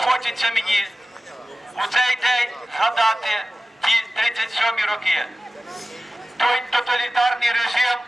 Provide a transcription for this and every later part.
хочеться мені у цей день згадати ті 37 роки. Той тоталітарний режим,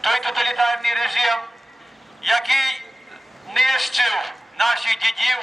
той тоталітарний режим, який нищив наших дідів,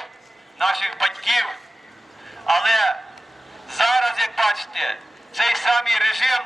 наших батьків. Але зараз, як бачите, цей самий режим,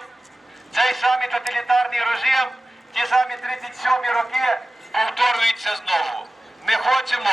цей самий тоталітарний режим, ті самі 37 роки повторюються знову. Ми хочемо,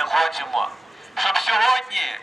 ми хочемо, щоб сьогодні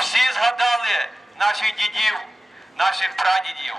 всі згадали наших дідів, наших прадідів,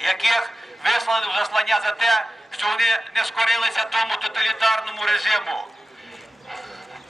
яких вислали в заслання за те, що вони не скорилися тому тоталітарному режиму.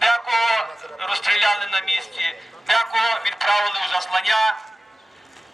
Декого розстріляли на місці, декого відправили в заслання.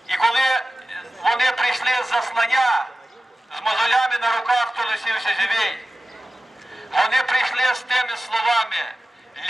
І коли вони прийшли з заслання з мозолями на руках, хто лишився живий, вони прийшли з тими словами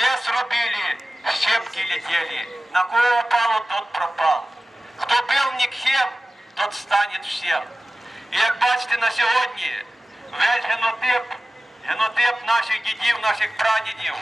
лес рубили, щепки летели, на кого упало, тот пропал. Хто бил нікхем, тот стане всем. І як бачите на сьогодні, весь генотип, генотип наших дідів, наших прадідів,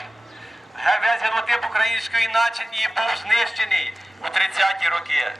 весь генотип української нації був знищений у 30-ті роки.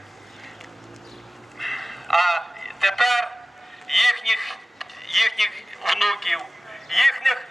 А тепер їхніх, їхніх внуків, їхніх,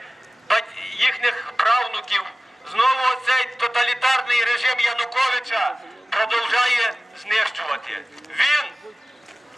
їхніх правнуків, знову цей тоталітарний режим Януковича продовжує знищувати. Він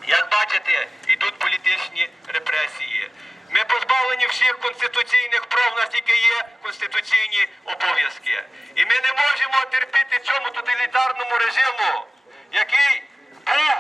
як бачите, йдуть політичні репресії. Ми позбавлені всіх конституційних прав, у нас тільки є конституційні обов'язки. І ми не можемо терпіти цьому тоталітарному режиму, який був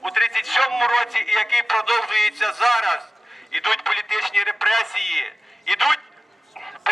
у 37-му році і який продовжується зараз. Ідуть політичні репресії, ідуть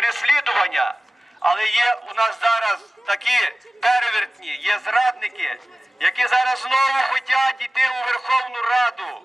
переслідування. Але є у нас зараз такі перевертні, є зрадники, які зараз знову хочуть йти у Верховну Раду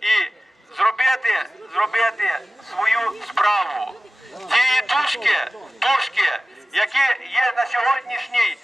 і зробити, зробити свою справу. Ті душки, душки, які є на сьогоднішній,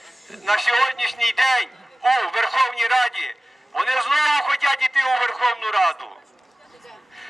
на сьогоднішній день у Верховній Раді, вони знову хочуть йти у Верховну Раду.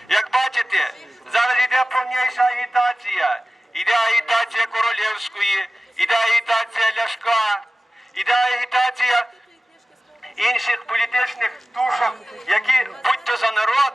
Як бачите, зараз йде повніша агітація. Іде агітація Королевської, іде агітація Ляшка, іде агітація інших політичних душок, які будь-то за народ,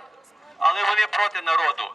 але вони проти народу.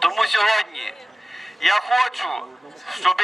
Тому сьогодні я хочу, щоб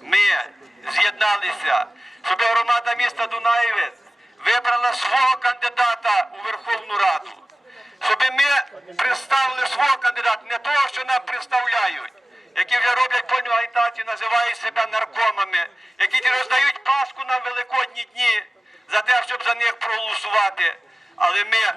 ми з'єдналися, щоб громада міста Дунаєвець вибрала свого кандидата у Верховну Раду, щоб ми представили свого кандидата, не того, що нам представляють, які вже роблять польну агітацію, називають себе наркомами, які роздають паску на великодні дні за те, щоб за них проголосувати. Але ми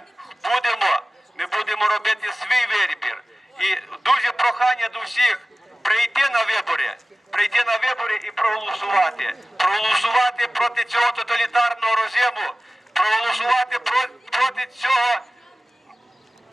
будемо, ми будемо робити свій вибір. І дуже прохання до всіх прийти на вибори, прийти на вибори і проголосувати. Проголосувати проти цього тоталітарного режиму, проголосувати про- проти цього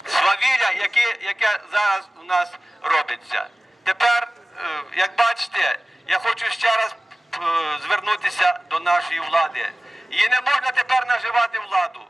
свавілля, яке, яке зараз у нас робиться. Тепер, е, як бачите, я хочу ще раз е, звернутися до нашої влади. Її не можна тепер наживати владу.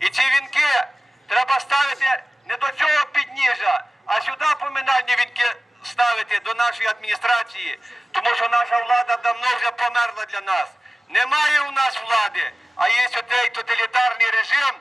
І ці вінки треба ставити не до цього підніжжя, а сюди поминальні вінки ставити до нашої адміністрації, тому що наша влада давно вже померла для нас. Немає у нас влади, а є цей тоталітарний режим,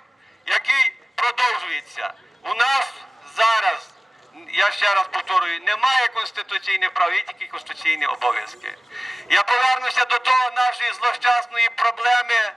який продовжується. У нас зараз, я ще раз повторюю, немає конституційних прав, є тільки конституційні обов'язки. Я повернуся до того нашої злощасної проблеми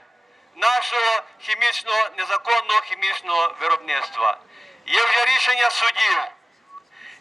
нашого хімічного незаконного хімічного виробництва. Є вже рішення судів,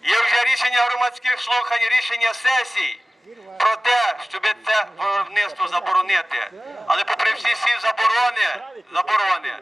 є вже рішення громадських слухань, рішення сесій про те, щоб це виробництво заборонити. Але попри всі ці заборони, заборони,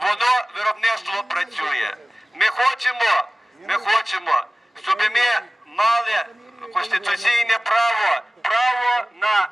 воно виробництво працює. Ми хочемо, ми хочемо, щоб ми мали конституційне право, право на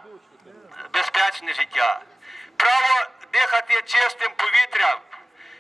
безпечне життя, право дихати чистим повітрям.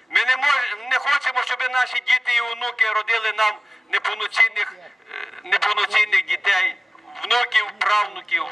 Ми не мож, не хочемо, щоб наші діти і онуки родили нам неповноцінних, е, неповноцінних дітей, внуків, правнуків.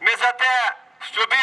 Ми за те, щоб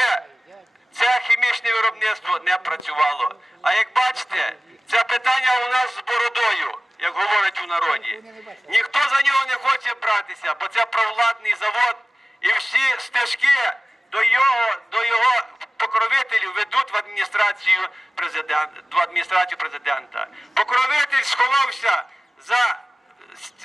це хімічне виробництво не працювало. А як бачите, це питання у нас з бородою, як говорять у народі. Ніхто за нього не хоче брати. відмовлятися, бо це провладний завод, і всі стежки до його, до його покровителів ведуть в адміністрацію президента, в адміністрацію президента. Покровитель сховався за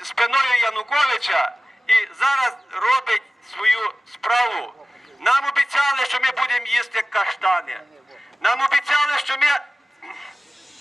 спиною Януковича і зараз робить свою справу. Нам обіцяли, що ми будемо їсти каштани. Нам обіцяли, що ми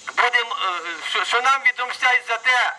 будемо, е, що, нам відомстять за те,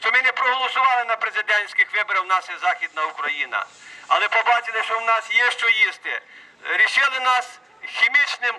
що ми не проголосували на президентських виборах, в нас є Західна Україна. Але побачили, що в нас є що їсти. Рішили нас хімічним,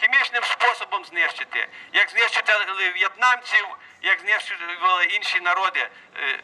хімічним способом знищити. Як знищити в'єтнамців, як знищили інші народи, е,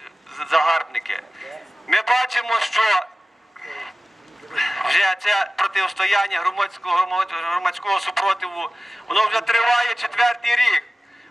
загарбники. Ми бачимо, що вже це протистояння громадського громад- громадського супротиву, воно вже триває четвертий рік.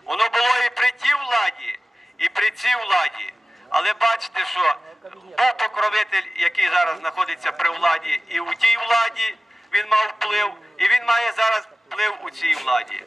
Воно було і при тій владі, і при цій владі. Але бачите, що був покровитель, який зараз знаходиться при владі, і у тій владі він мав вплив, і він має зараз вплив у цій владі.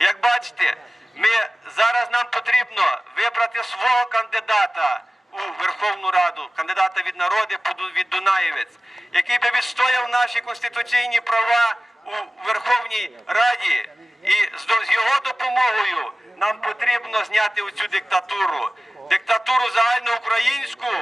Як бачите, ми зараз нам потрібно вибрати свого кандидата у Верховну Раду, кандидата від народу від Дунаєвець, який би відстояв наші конституційні права у Верховній Раді. І з, його допомогою нам потрібно зняти оцю диктатуру. Диктатуру загальноукраїнську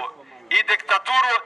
і диктатуру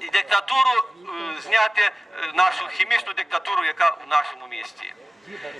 і диктатуру е, зняти е, нашу хімічну диктатуру, яка в нашому місті.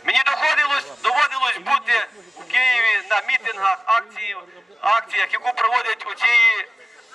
Мені доходилось, доводилось бути у Києві на мітингах, акції, акціях, яку проводять у оці,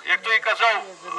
як той казав, е,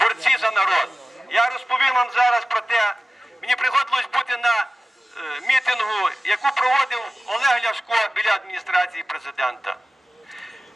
борці за народ. Я розповім вам зараз про те. Мені приходилось бути на е, мітингу, яку проводив Олег Ляшко біля адміністрації президента.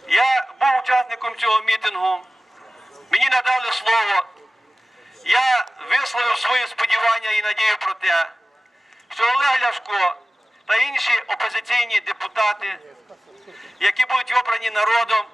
Я був учасником цього мітингу. Мені надали слово. Я висловив свої сподівання і надію про те, що Олег Ляшко та інші опозиційні депутати, які будуть обрані народом,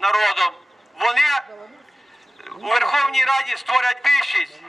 народом, вони у Верховній Раді створять більшість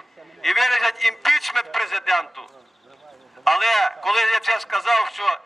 і виразять імпічмент президенту. Але коли я це сказав, що е,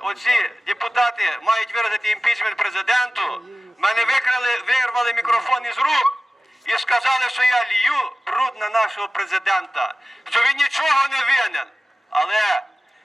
оці депутати мають виразити імпічмент президенту, мене викрали, вирвали мікрофон із рук і сказали, що я лью бруд на нашого президента, що він нічого не винен. Але,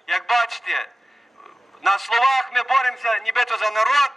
як бачите, на словах ми боремося нібито за народ,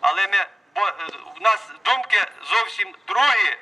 але ми, бо, е, у нас думки зовсім другі.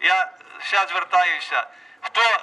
Я ще звертаюся, хто е,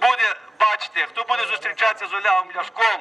буде бачити, хто буде зустрічатися з Олегом Ляшком,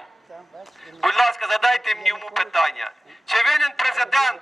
будь ласка, задайте мені йому питання. Чи винен президент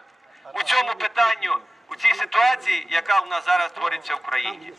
у цьому питанню, у цій ситуації, яка у нас зараз твориться в країні?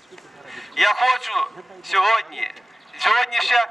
Я хочу сьогодні, сьогодні ще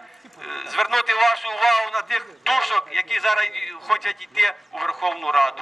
звернути вашу увагу на тих душок, які зараз хочуть йти у Верховну Раду,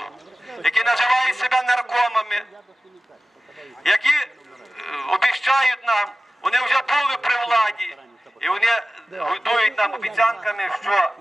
які називають себе наркомами, які е, обіцяють нам, вони вже були при владі, і вони годують нам обіцянками, що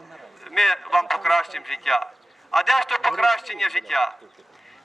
ми вам покращимо життя. А де ж то покращення життя?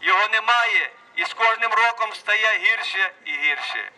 Його немає і з кожним роком стає гірше і гірше.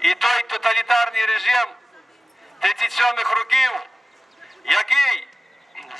І той тоталітарний режим 37-х років, який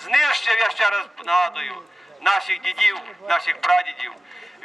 знищив, я ще раз нагадую, наших дідів, наших прадідів,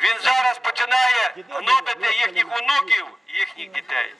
він зараз починає гнобити їхніх онуків, їхніх дітей.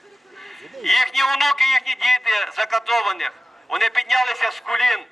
Їхні онуки, їхні діти закатованих, вони піднялися з колін.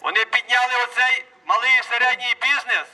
Вони підняли оцей малий і середній бізнес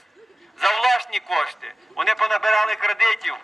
за власні кошти. Вони понабирали кредитів,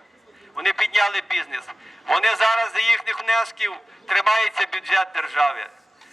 вони підняли бізнес. Вони зараз за їхніх внесків тримається бюджет держави.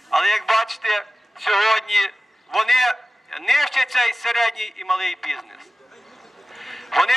Але як бачите, сьогодні вони нищать цей середній і малий бізнес. Вони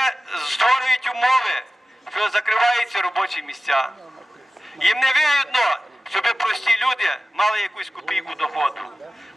створюють умови, що закриваються робочі місця. Їм не вигідно, щоб прості люди мали якусь копійку доходу.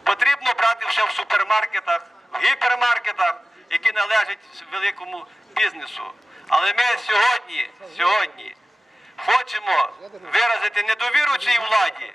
Потрібно брати все в супермаркетах, в гіпермаркетах, які належать великому бізнесу. Але ми сьогодні, сьогодні хочемо виразити недовіру цій владі.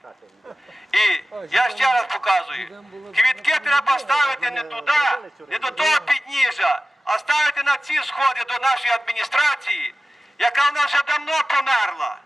І я ще раз показую, квітки треба ставити не туди, не до того підніжжя, а ставити на ці сходи до нашої адміністрації, яка в нас вже давно померла,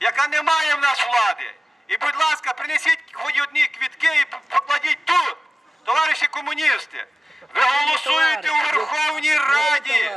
яка не має в нас влади. І, будь ласка, принесіть хоч одні квітки і покладіть тут, товариші комуністи. Ви голосуєте у Верховній Раді,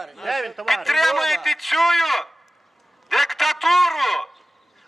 підтримуєте цю диктатуру,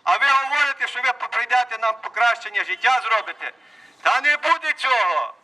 а ви говорите, що ви прийдете нам покращення життя зробите. Та не буде цього.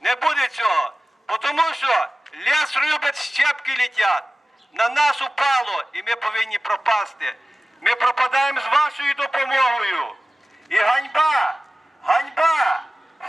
Не буде цього. Тому що ліс рубить, щепки літять. На нас упало, і ми повинні пропасти. Ми пропадаємо з вашою допомогою. І ганьба, ганьба,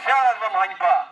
ще раз вам ганьба.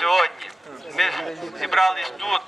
Сьогодні ми зібрались тут.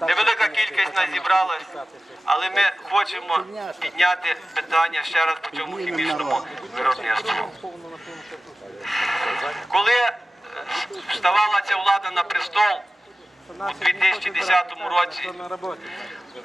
Невелика кількість нас зібралась, але ми хочемо підняти питання ще раз по цьому хімічному виробництву. Коли е, вставала ця влада на престол у 2010 році,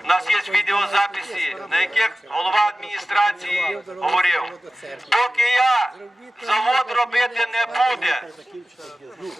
у нас є відеозаписи, на яких голова адміністрації говорив, поки я завод робити не буде.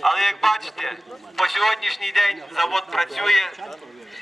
Але як бачите, по сьогоднішній день завод працює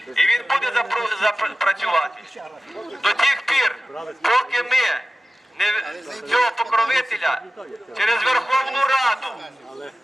і він буде запрацювати. До тих пір, поки ми не цього покровителя через Верховну Раду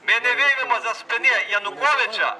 ми не виймемо за спини Януковича,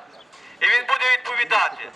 і він буде відповідати.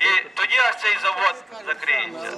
І тоді аж цей завод закриється.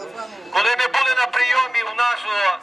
Коли ми були на прийомі у нашого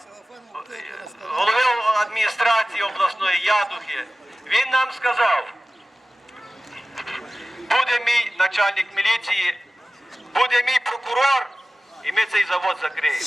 е, голови адміністрації обласної Ядухи, він нам сказав, буде мій начальник міліції, буде мій прокурор, і ми цей завод закриємо.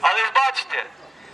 Але ж бачите,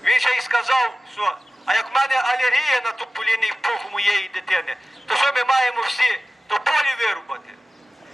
він ще й сказав, що а як в мене алергія на туполінний пух моєї дитини, то що ми маємо всі тополі вирубати?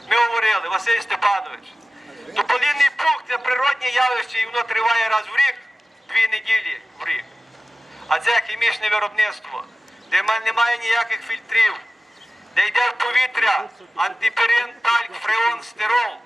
Ми говорили, Василь Степанович, тополінний пух це природне явище і воно триває раз в рік, дві неділі в рік. А це хімічне виробництво, де немає ніяких фільтрів, де йде в повітря антиперин, тальк, фреон, стирол,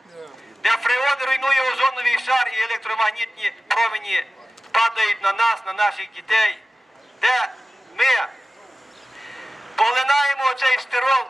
де фреон руйнує озоновий шар і електромагнітні промені падають на нас, на наших дітей, де ми поглинаємо оцей стирол,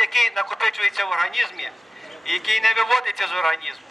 який накопичується в організмі, який не виводиться з організму,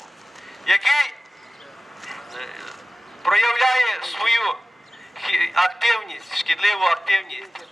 який проявляє свою активність, шкідливу активність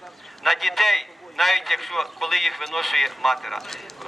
на дітей, навіть якщо коли їх виношує матера.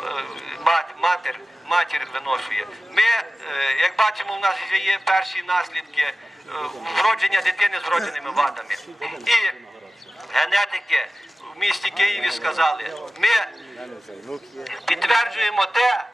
Е, матер, матір виношує. Ми, е, як бачимо, у нас вже є перші наслідки е, вродження дитини з вродженими вадами. І генетики в місті Києві сказали, ми підтверджуємо те,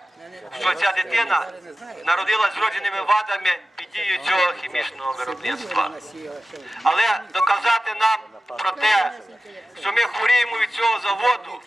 що ця дитина народилась з вродженими вадами під дією цього хімічного виробництва. Але доказати нам про те, що ми хворіємо від цього заводу,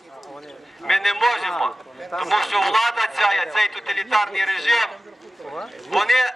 ми не можемо, тому що влада ця, цей тоталітарний режим, вони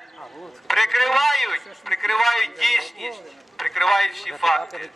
прикривають, прикривають дійсність, прикривають всі факти.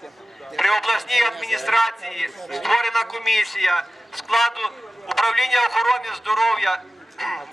При обласній адміністрації створена комісія складу управління охорони здоров'я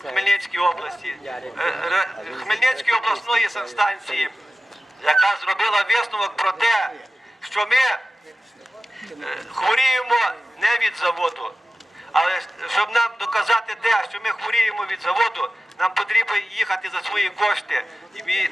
Хмельницької області, е, Хмельницької обласної санстанції, яка зробила висновок про те, що ми е, хворіємо не від заводу, але щоб нам доказати те, що ми хворіємо від заводу, нам потрібно їхати за свої кошти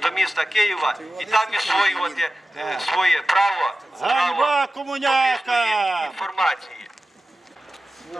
до міста Києва і там відсвоювати е, своє право, право комуняка! інформації.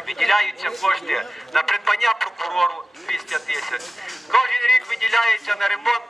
Виділяються кошти на придбання прокурору 200 тисяч. Кожен рік виділяється на ремонт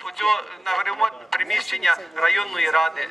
на ремонт приміщення районної ради.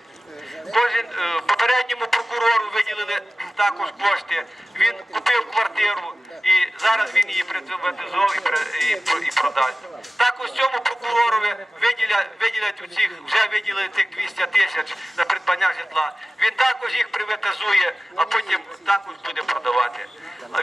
Кожен е, попередньому прокурору виділили також кошти. Він купив квартиру і зараз він її приватизував і, і, про- продасть. Також цьому прокуророві виділять, виділять у цих, вже виділили цих 200 тисяч на придбання житла. Він також їх приватизує, а потім також буде продавати.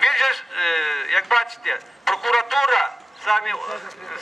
Він же ж, е, як бачите, прокуратура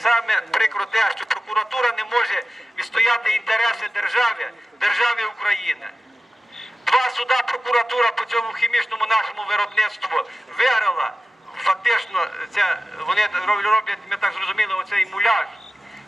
саме прикро те, що прокуратура не може відстояти інтереси держави, держави України. Два суда прокуратура по цьому хімічному нашому виробництву виграла. Фактично, це вони роб- роблять, ми так зрозуміли, оцей муляж.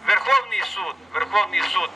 Верховний суд, Верховний суд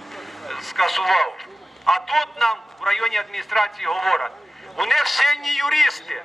скасував. А тут нам в районі адміністрації говорять, у них сильні юристи.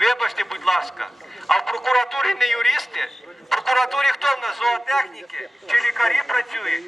Вибачте, будь ласка. А в прокуратурі не юристи. В прокуратурі хто в нас зоотехніки чи лікарі працюють?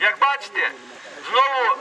Як бачите, знову е,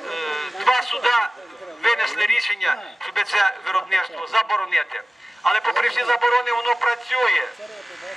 два суда винесли рішення, щоб це виробництво заборонити. Але попри всі заборони воно працює.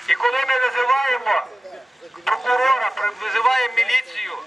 І коли ми визиваємо прокурора, визиваємо міліцію,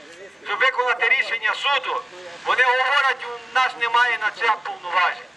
щоб виконати рішення суду, вони говорять, у нас немає на це повноважень.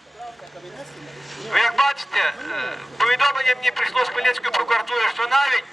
Ви як бачите, е, повідомлення мені прийшло з Хмельницької прокуратури, що навіть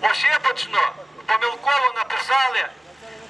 ошибочно, помилково написали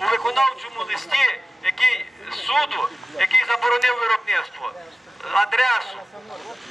у виконавчому листі, який суду, який заборонив виробництво, адресу.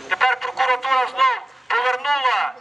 Тепер прокуратура знов повернула,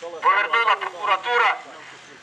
повернула прокуратура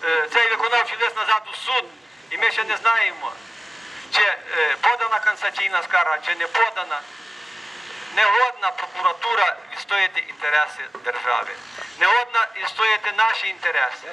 е, цей виконавчий лист назад у суд, і ми ще не знаємо, чи е, подана конституційна скарга, чи не подана не годна прокуратура відстояти інтереси держави, не годна відстояти наші інтереси.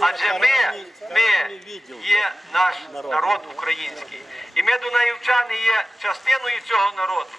Адже ми, ми є наш народ український. І ми, дунаївчани, є частиною цього народу.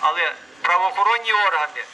Але правоохоронні органи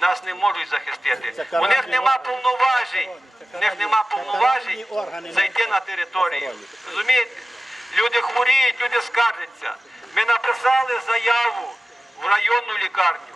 нас не можуть захистити. У них нема повноважень, у них нема повноважень зайти на територію. Розумієте? Люди хворіють, люди скаржаться. Ми написали заяву в районну лікарню.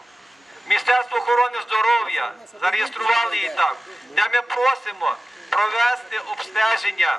Міністерство охорони здоров'я зареєстрували її там, де ми просимо провести обстеження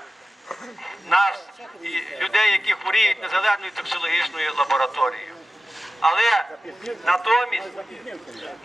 нас і людей, які хворіють незалежною токсикологічною лабораторією. Але натомість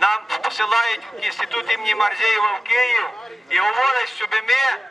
нам посилають в інститут імені Марзєєва в Київ і говорять, щоб ми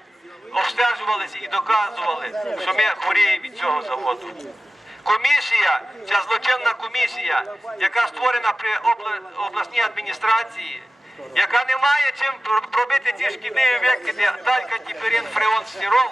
обстежувалися і доказували, що ми хворіємо від цього заводу. Комісія, ця злочинна комісія, яка створена при обласній адміністрації, яка не має чим пробити ті шкідливі викиди талька, тіперін, фреон, стірол,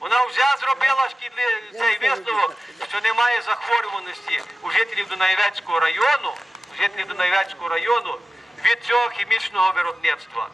вона вже зробила шкідливий цей висновок, що немає захворюваності у жителів Дунаєвецького району, у жителів Дунаєвецького району від цього хімічного виробництва.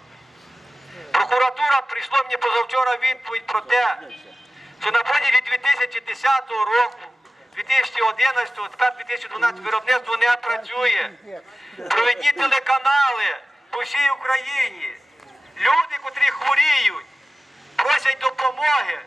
Прокуратура прийшла мені позавчора відповідь про те, що на протязі 2010 року, 2011, тепер 2012 виробництво не працює. Провідні телеканали по всій Україні. Люди, котрі хворіють, просять допомоги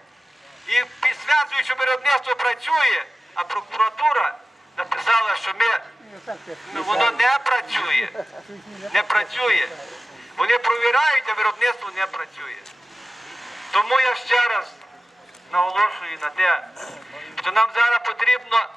і підтверджують, що виробництво працює, а прокуратура написала, що ми, ну, воно не працює. Не працює. Вони провірають, а виробництво не працює. Тому я ще раз наголошую на те, що нам зараз потрібно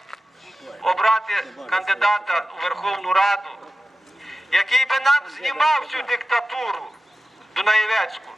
обрати кандидата у Верховну Раду, який би нам знімав цю диктатуру Дунаєвецьку.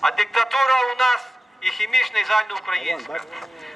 А диктатура у нас і хімічна, і загальноукраїнська.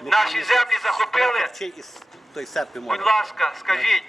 Наші землі захопили. Будь ласка, скажіть,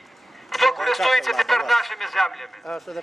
хто користується тепер нашими землями?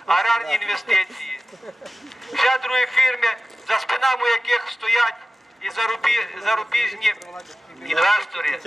Аграрні інвестиції. Ще другі фірми, за спинами яких стоять і зарубіжні інвестори,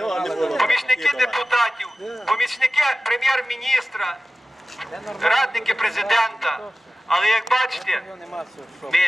помічники депутатів, помічники прем'єр-міністра, радники президента. Але як бачите, ми,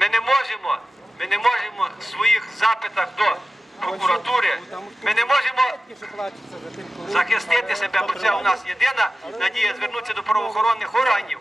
ми не можемо, ми не можемо в своїх запитах до прокуратури, ми не можемо захистити себе, бо це у нас єдина надія звернутися до правоохоронних органів,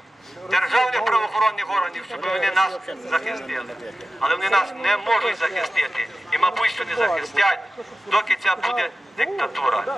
державних правоохоронних органів, щоб вони нас захистили. Але вони нас не можуть захистити і, мабуть, що не захистять, доки ця буде диктатура.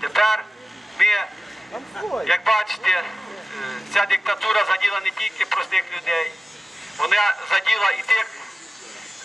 Тепер ми, як бачите, ця диктатура заділа не тільки простих людей, вона заділа і тих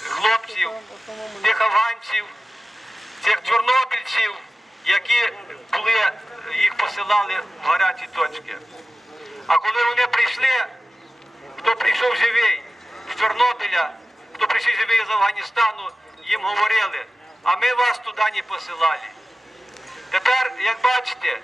хлопців, тих афганців, цих чорнобильців, які були, їх посилали в гарячі точки. А коли вони прийшли, хто прийшов живий з Чорнобиля, хто прийшов живий з Афганістану, їм говорили, а ми вас туди не посилали. Тепер, як бачите,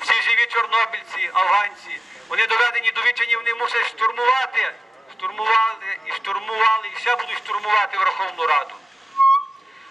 всі живі чорнобильці, афганці, вони доведені до відчані, вони мусять штурмувати, штурмували і штурмували, і ще будуть штурмувати Верховну Раду.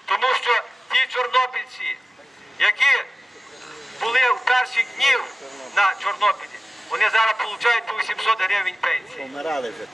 Тому що ті чорнобильці, які були в перші днів на Чорнобилі, вони зараз отримують по 800 гривень пенсії. Помирали вже.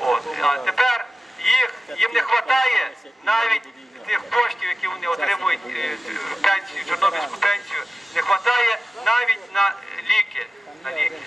От. А тепер їх, їм не вистачає навіть тих коштів, які вони отримують е, пенсію, чорнобильську пенсію, не вистачає навіть на ліки. На ліки.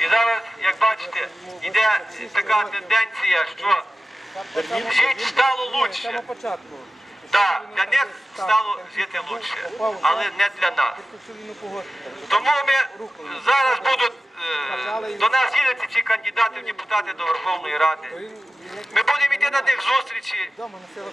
І зараз, як бачите, йде така тенденція, що жити стало лучше. Так, для них стало жити лучше, але не для нас. Тому ми зараз будуть до нас їдуть ці кандидати в депутати до Верховної Ради. Ми будемо йти на них зустрічі,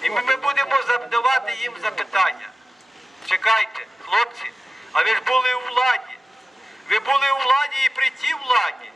і ми, будемо задавати їм запитання. Чекайте, хлопці, а ви ж були у владі. Ви були у владі і при тій владі.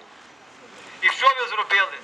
І що ви зробили?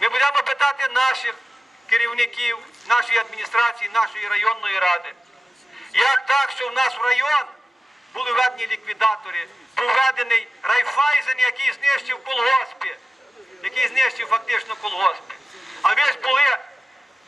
Ми будемо питати наших керівників, нашої адміністрації, нашої районної ради. Як так, що в нас в район були введені ліквідатори, був введений райфайзен, який знищив колгоспи, який знищив фактично колгоспи. А ви ж були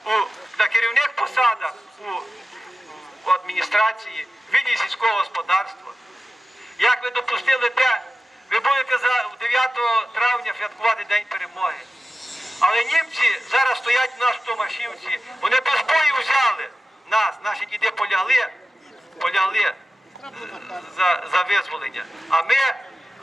у, на керівних посадах у, у адміністрації, відділі сільського господарства. Як ви допустили те, ви будете за 9 травня святкувати День перемоги. Але німці зараз стоять в нас в Томашівці. Вони без бою взяли нас, наші діди полягли, полягли за, за визволення. А ми,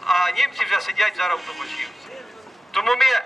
а німці вже сидять зараз в Томашівці. Тому ми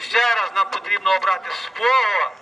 ще раз нам потрібно обрати свого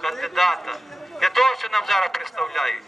кандидата для того, що нам зараз представляють.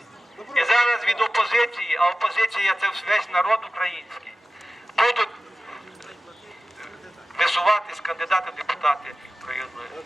І зараз від опозиції, а опозиція це весь народ український, будуть висуватись кандидати в депутати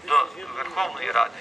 до Верховної Ради,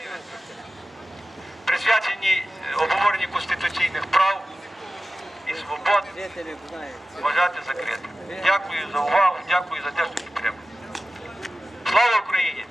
присвячені обговоренню конституційних прав і свобод, вважати закритим. Дякую за увагу, дякую за те, що підтримали. Слава Україні!